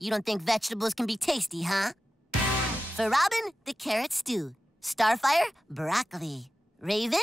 You don't think vegetables can be tasty, huh? For Robin, the carrot stew. Starfire, broccoli. Raven,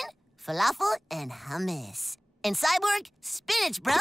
falafel and hummus. And Cyborg, spinach, bro!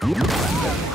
That's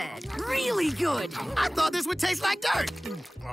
good. Really good. I thought this would taste like dirt.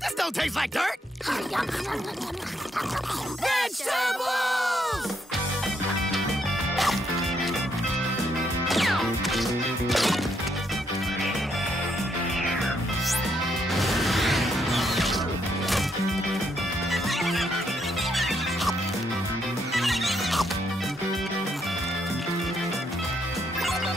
This don't taste like dirt. Vegetables!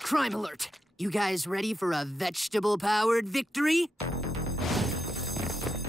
Crime alert. You guys ready for a vegetable-powered victory?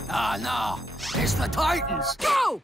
Ah, oh, no! It's the Titans! Go!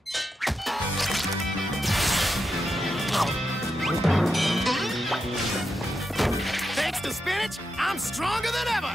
Thanks to spinach, I'm stronger than ever!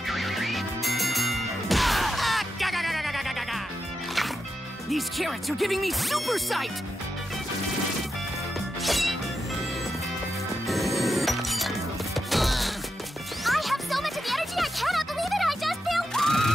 These carrots are giving me super sight!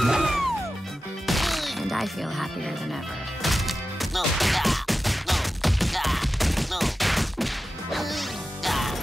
And I feel happier than ever. No, ah, no, ah, no. Ah.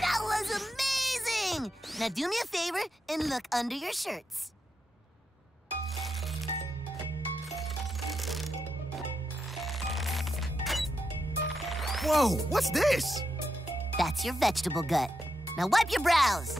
That was amazing! Now do me a favor and look under your shirts. Whoa, what's this? That's your vegetable gut. Now wipe your brows.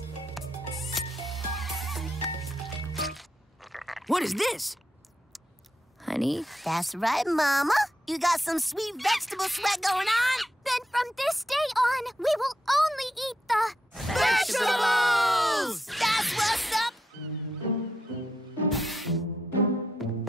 What is this? Honey, That's right, Mama. You got some sweet vegetable sweat going on? Then from this day on, we will only eat the. Vegetables! That's what's up!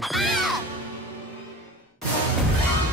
Ah!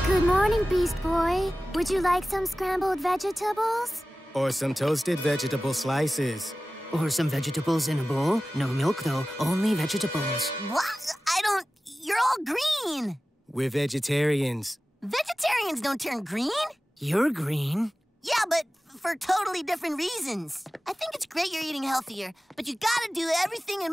Good morning, Beast Boy. Would you like some scrambled vegetables? Or some toasted vegetable slices. Or some vegetables in a bowl? No milk, though. Only vegetables. What? I don't. You're all green. We're vegetarians. Vegetarians don't turn green. You're green. Yeah, but for totally different reasons. I think it's great you're eating healthier, but you gotta do everything in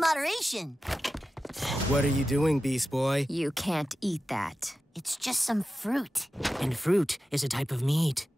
moderation. What are you doing, Beast Boy? you can't eat that. It's just some fruit. And fruit is a type of meat.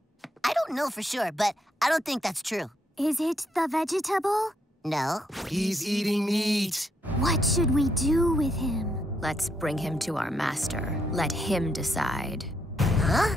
I don't know for sure, but I don't think that's true. Is it the vegetable? No. He's eating meat. What should we do with him? Let's bring him to our master. Let him decide. Huh?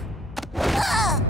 Ah!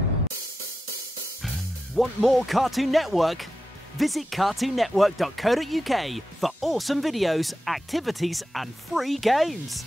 Want more Cartoon Network? Visit cartoonnetwork.co.uk for awesome videos, activities, and free games.